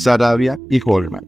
Sarabia y Holman,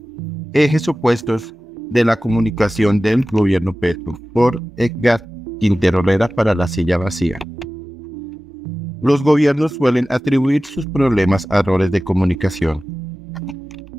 ejes opuestos de la comunicación del gobierno Petro, por Edgar Quintero Herrera para la silla vacía. Los gobiernos suelen atribuir sus problemas a errores de comunicación.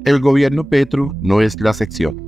El gobierno Petro no es la sección.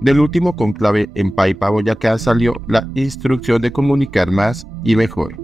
Del último conclave en Paipa, Boyacá, salió la instrucción de comunicar más y mejor.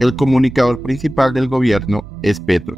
El comunicador principal del gobierno es Petro.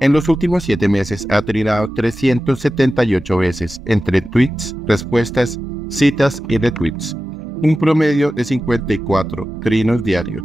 En los últimos siete meses ha trinado 378 veces entre tweets, respuestas, citas y retweets, un promedio de 54 trinos diarios.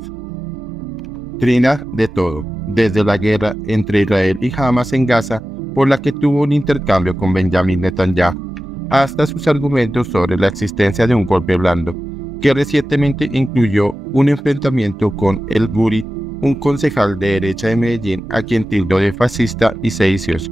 Trina de todo, desde la guerra entre Israel y Hamas en Gaza, por la que tuvo un intercambio con Benjamin Netanyahu, hasta sus argumentos sobre la existencia de un golpe blando, que recientemente incluyó un enfrentamiento con El Guri, un concejal de derecha de Medellín a quien tildó de fascista y sedicioso.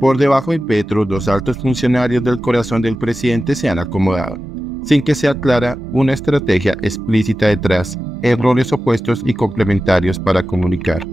Por debajo de Petro, dos altos funcionarios del corazón del presidente se han acomodado, sin que sea clara una estrategia explícita detrás, en roles opuestos y complementarios para comunicar.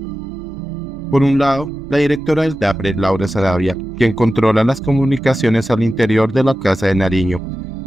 Por un lado, la directora del DAPRE, Laura Sarabia, quien controla las comunicaciones al interior de la Casa de Nariño,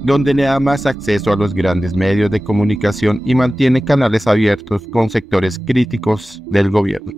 donde le da más acceso a los grandes medios de comunicación y mantiene canales abiertos con sectores críticos del gobierno.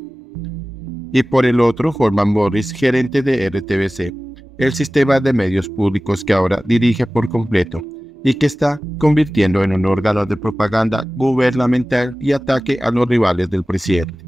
Y por el otro, Jorman Morris, gerente de RTBC, el sistema de medios públicos que ahora dirige por completo y que está convirtiendo en un órgano de propaganda gubernamental y ataque a los rivales del presidente.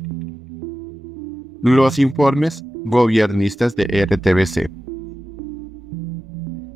Los informes gobiernistas de RTBC.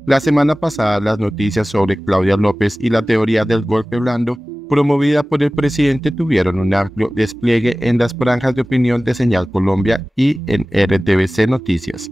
La semana pasada las noticias sobre Claudia López y la teoría del golpe blando promovida por el presidente tuvieron un amplio despliegue en las franjas de opinión de Señal Colombia y en RTBC Noticias,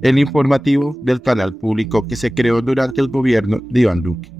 el informativo del canal público que se creó durante el gobierno de Iván Duque.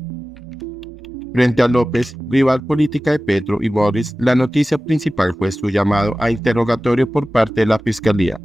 Frente a López, rival política de Petro y Boris, la noticia principal fue su llamado a interrogatorio por parte de la Fiscalía.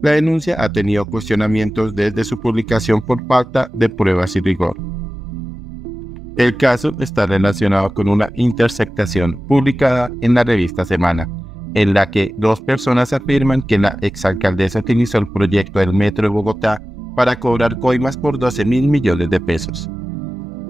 La denuncia ha tenido cuestionamientos desde su publicación por falta de pruebas y rigor. El caso está relacionado con una interceptación publicada en la revista Semana, en la que dos personas afirman que la exalcaldesa utilizó el proyecto del Metro de Bogotá para cobrar coimas por 12 mil millones de pesos.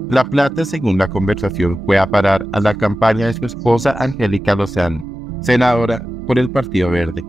La plata, según la conversación, fue a parar a la campaña de su esposa Angélica Lozano, senadora por el Partido Verde.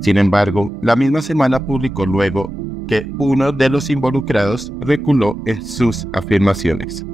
Sin embargo, la misma semana publicó luego que uno de los involucrados reculó en sus afirmaciones.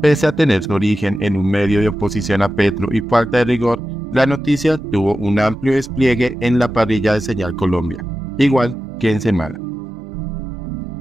Pese a tener su origen en un medio de oposición a Petro y falta de rigor, la noticia tuvo un amplio despliegue en la parrilla de Señal Colombia, igual que en Semana.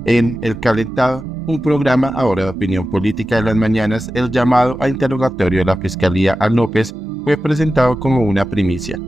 En El Calentado, un programa ahora de opinión política de las mañanas, el llamado a interrogatorio de la Fiscalía a López fue presentado como una primicia.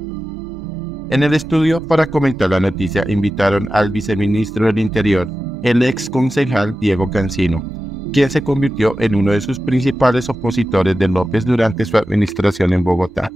En el estudio para comentar la noticia invitaron al viceministro del Interior, el ex concejal Diego Cancino, quien se convirtió en uno de sus principales opositores de López durante su administración en Bogotá.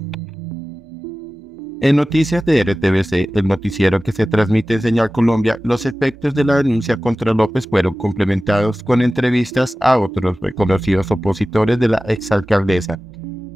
En noticias de RTBC, el noticiero que se transmite en Señal Colombia, los efectos de la denuncia contra López fueron complementados con entrevistas a otros reconocidos opositores de la exalcaldesa,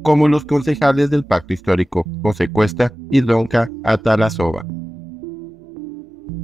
como los concejales del Pacto Histórico, José Cuesta y Donca Atarasova.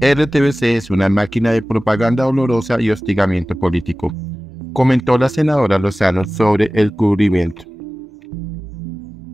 RTBC es una máquina de propaganda olorosa y hostigamiento político, comentó la senadora Lozano sobre el cubrimiento.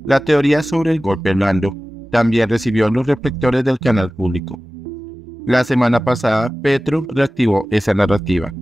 La teoría sobre el golpe blando también recibió los reflectores del canal público. La semana pasada, Petro reactivó esa narrativa,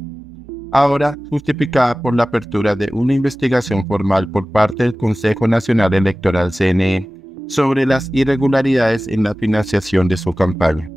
ahora justificada por la apertura de una investigación formal por parte del Consejo Nacional Electoral CNE sobre las irregularidades en la financiación de su campaña.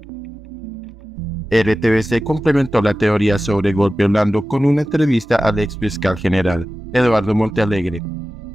RTBC complementó la teoría sobre golpe blando con una entrevista al ex fiscal general, Eduardo Montealegre,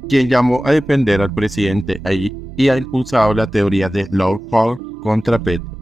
quien llamó a defender al presidente ahí y ha impulsado la teoría de Fall contra Petro.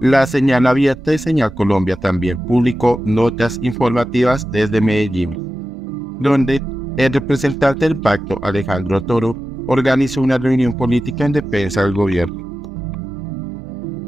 La señal abierta de Señal Colombia también publicó notas informativas desde Medellín, donde el representante del pacto, Alejandro Toro, organizó una reunión política en defensa del gobierno.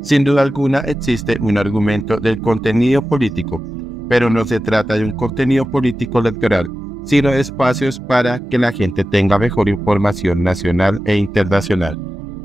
Sin duda alguna existe un argumento del contenido político, pero no se trata de un contenido político electoral, sino espacios para que la gente tenga mejor información nacional e internacional,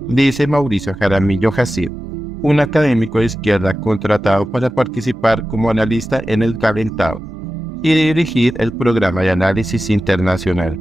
dice Mauricio Jaramillo Jacir, un académico de izquierda contratado para participar como analista en el calentado y dirigir el programa de análisis internacional.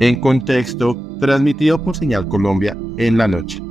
En contexto, transmitido por Señal Colombia en la noche.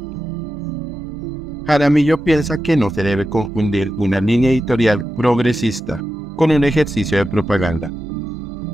Jaramillo piensa que no se debe confundir una línea editorial progresista con un ejercicio de propaganda.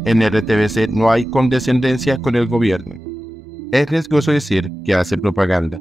En RTBC no hay condescendencia con el gobierno. Es riesgoso decir que hace propaganda.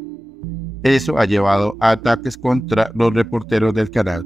Eso ha llevado a ataques contra los reporteros del canal.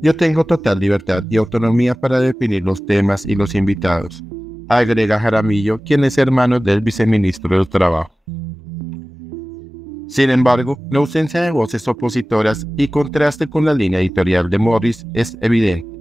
Yo tengo total libertad y autonomía para definir los temas y los invitados, agrega Jaramillo, quien es hermano del viceministro del Trabajo. Sin embargo, la ausencia de voces opositoras y contraste con la línea editorial de Morris es evidente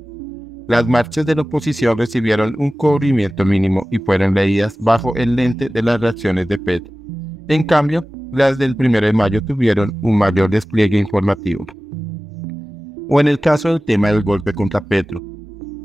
las marchas de la oposición recibieron un cubrimiento mínimo y fueron leídas bajo el lente de las reacciones de Petro. En cambio, las del 1 de mayo tuvieron un mayor despliegue informativo. O en el caso del tema del golpe contra Petro,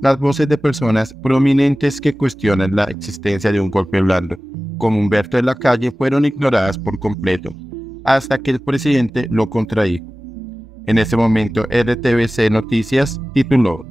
las voces de personas prominentes que cuestionan la existencia de un golpe blando, como Humberto de la Calle, fueron ignoradas por completo, hasta que el presidente lo contradijo. En ese momento, RTBC Noticias tituló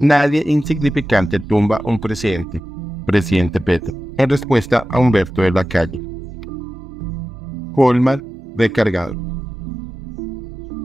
Nadie insignificante tumba un presidente, presidente Petro, en respuesta a Humberto de la Calle. Colman recargado.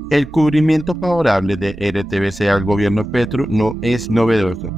El cubrimiento favorable de RTBC al gobierno Petro no es novedoso,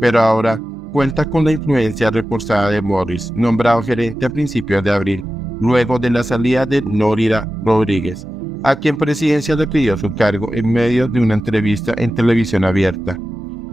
pero ahora cuenta con la influencia reforzada de Morris, nombrado gerente a principios de abril, luego de la salida de Norira Rodríguez, a quien Presidencia le pidió su cargo en medio de una entrevista en televisión abierta,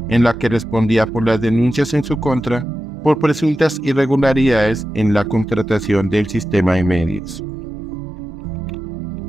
en la que respondía por las denuncias en su contra por presuntas irregularidades en la contratación del sistema de medios.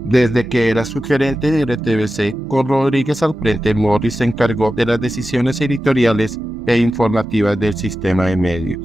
Desde que era su gerente de RTBC, con Rodríguez al frente, Morris se encargó de las decisiones editoriales e informativas del sistema de medios.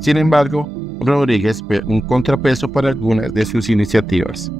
Sin embargo, Rodríguez fue un contrapeso para algunas de sus iniciativas.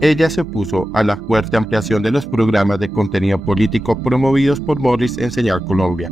Ella se opuso a la fuerte ampliación de los programas de contenido político promovidos por Morris en Señal Colombia,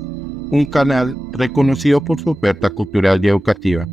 un canal reconocido por su oferta cultural y educativa.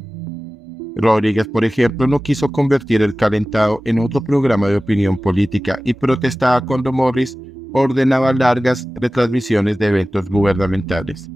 Rodríguez, por ejemplo, no quiso convertir el calentado en otro programa de opinión política y protestaba cuando Morris ordenaba largas retransmisiones de eventos gubernamentales,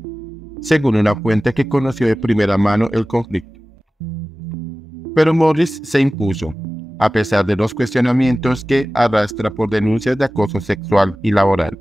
según una fuente que conoció de primera mano el conflicto. Pero Morris se impuso, a pesar de los cuestionamientos que arrastra por denuncias de acoso sexual y laboral.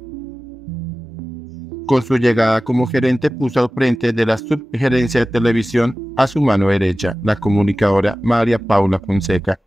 Con su llegada como gerente puso al frente de la subgerencia de televisión a su mano derecha, la comunicadora María Paula Fonseca,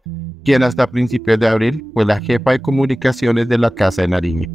quien hasta principios de abril fue la jefa de comunicaciones de la Casa de Nariño.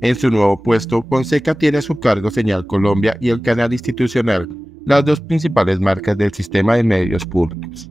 En su nuevo puesto, Fonseca tiene a su cargo Señal Colombia y el canal institucional, las dos principales marcas del sistema de medios públicos.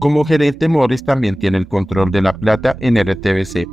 Como gerente, Morris también tiene el control de la plata en RTBC,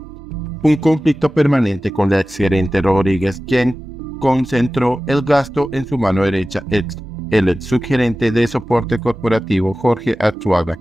un conflicto permanente con la exgerente Rodríguez, quien concentró el gasto en su mano derecha, el ex subgerente de soporte corporativo Jorge Arzuaga.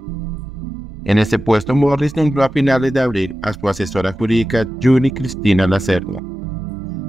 En ese puesto, Morris nombró a finales de abril a su asesora jurídica Juni Cristina Lacerda.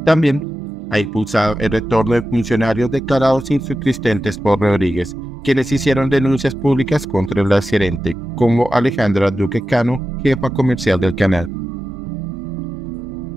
También ha impulsado el retorno de funcionarios declarados insubsistentes por Rodríguez quienes hicieron denuncias públicas contra el gerente, como Alejandra Duque Cano, jefa comercial del canal.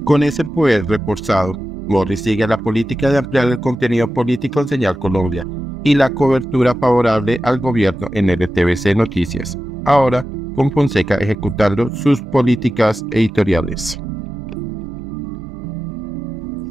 Con ese poder reforzado, Morris sigue la política de ampliar el contenido político en Señal Colombia y la cobertura favorable al gobierno en RTBC Noticias, ahora con Fonseca ejecutando sus políticas editoriales.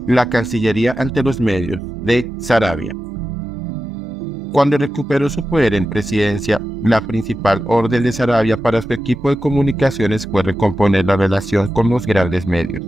La Cancillería ante los medios de Sarabia. Cuando recuperó su poder en presidencia, la principal orden de Sarabia para su equipo de comunicaciones fue recomponer la relación con los grandes medios.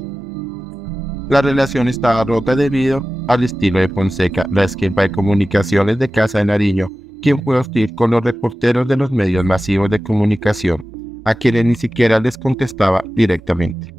La relación estaba rota debido al estilo de Fonseca, la esquema de comunicaciones de Casa de Nariño, quien fue hostil con los reporteros de los medios masivos de comunicación, a quienes ni siquiera les contestaba directamente.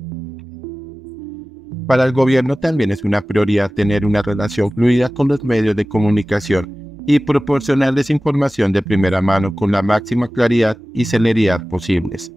Para el gobierno también es una prioridad tener una relación fluida con los medios de comunicación y proporcionarles información de primera mano con la máxima claridad y celeridad posibles.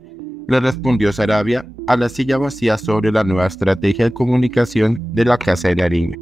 Le respondió Sarabia a la silla vacía sobre la nueva estrategia de comunicación de la Casa de Nariño.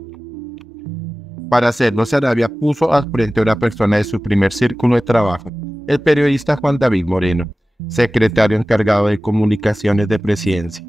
Para hacerlo, Sarabia puso al frente a una persona de su primer círculo de trabajo, el periodista Juan David Moreno, secretario encargado de comunicaciones de presidencia.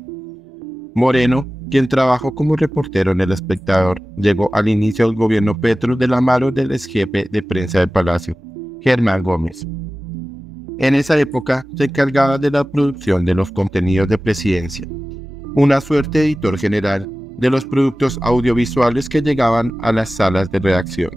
Moreno, quien trabajó como reportero en El Espectador, llegó al inicio del gobierno Petro de la mano del ex jefe de prensa del Palacio, Germán Gómez. En esa época se encargaba de la producción de los contenidos de presidencia, una suerte editor general de los productos audiovisuales que llegaban a las salas de redacción.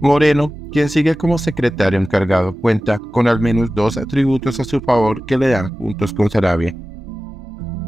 Moreno, quien sigue como secretario encargado, cuenta con al menos dos atributos a su favor que le dan puntos con Sarabia.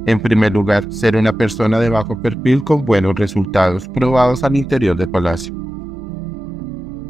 En primer lugar, ser una persona de bajo perfil con buenos resultados probados al interior del palacio.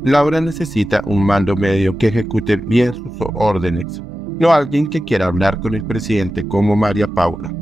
Laura necesita un mando medio que ejecute bien sus órdenes, no alguien que quiera hablar con el presidente como María Paula.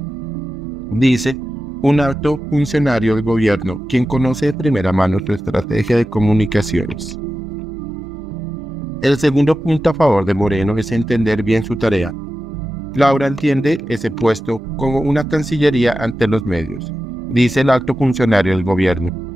Dice un alto funcionario del gobierno quien conoce de primera mano su estrategia de comunicaciones. El segundo punto a favor de Moreno es entender bien su tarea Laura entiende ese puesto como una cancillería ante los medios, dice el alto funcionario del gobierno.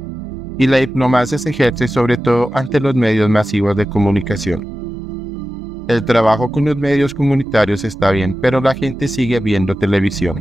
Y la diplomacia se ejerce sobre todo ante los medios masivos de comunicación. El trabajo con los medios comunitarios está bien, pero la gente sigue viendo televisión.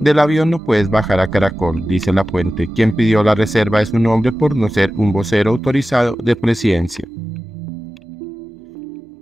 Del avión no puedes bajar a Caracol, dice la fuente, quien pidió la reserva de su nombre por no ser un vocero autorizado de presidencia.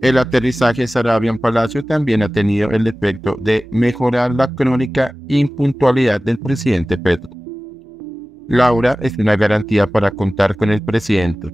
El aterrizaje Sarabia en Palacio también ha tenido el efecto de mejorar la crónica impuntualidad del presidente Petro. Laura es una garantía para contar con el presidente.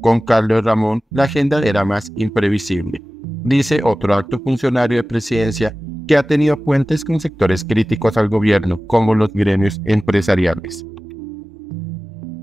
Con Carlos Ramón, la agenda era más imprevisible, dice otro alto funcionario de presidencia que ha tenido puentes con sectores críticos al gobierno, como los gremios empresariales.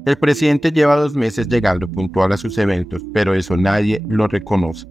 El presidente lleva dos meses llegando puntual a sus eventos, pero eso nadie lo reconoce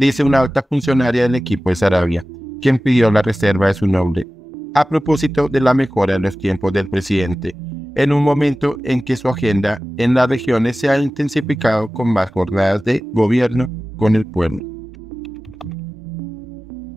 dice una alta funcionaria del equipo de Sarabia, quien pidió la reserva de su nombre, a propósito de la mejora en los tiempos del presidente, en un momento en que su agenda en las regiones se ha intensificado con más jornadas de gobierno con el pueblo.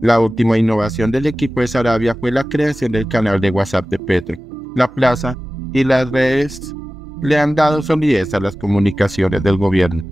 La última innovación del equipo de Sarabia fue la creación del canal de WhatsApp de Petro. La plaza y las redes le han dado solidez a las comunicaciones del gobierno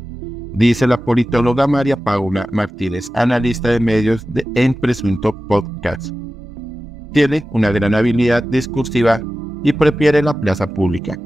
dice la politóloga María Paula Martínez, analista de medios de En Presunto Podcast. Tiene una gran habilidad discursiva y prefiere la plaza pública.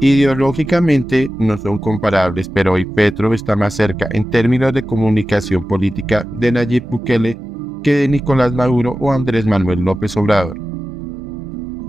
Ideológicamente no son comparables, pero hoy Petro está más cerca en términos de comunicación política de Nayib Bukele que de Nicolás Maduro o Andrés Manuel López Obrador.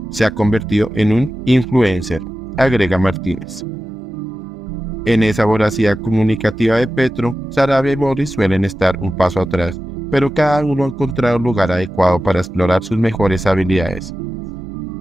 Se ha convertido en un influencer, agrega Martínez. En esa voracidad comunicativa de Petro, Sarabia y Boris suelen estar un paso atrás, pero cada uno ha encontrado un lugar adecuado para explorar sus mejores habilidades.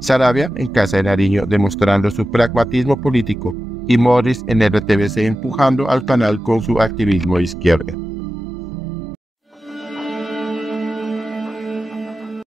Sarabia en Casa de Nariño demostrando su pragmatismo político y Morris en RTBC empujando al canal con su activismo izquierda.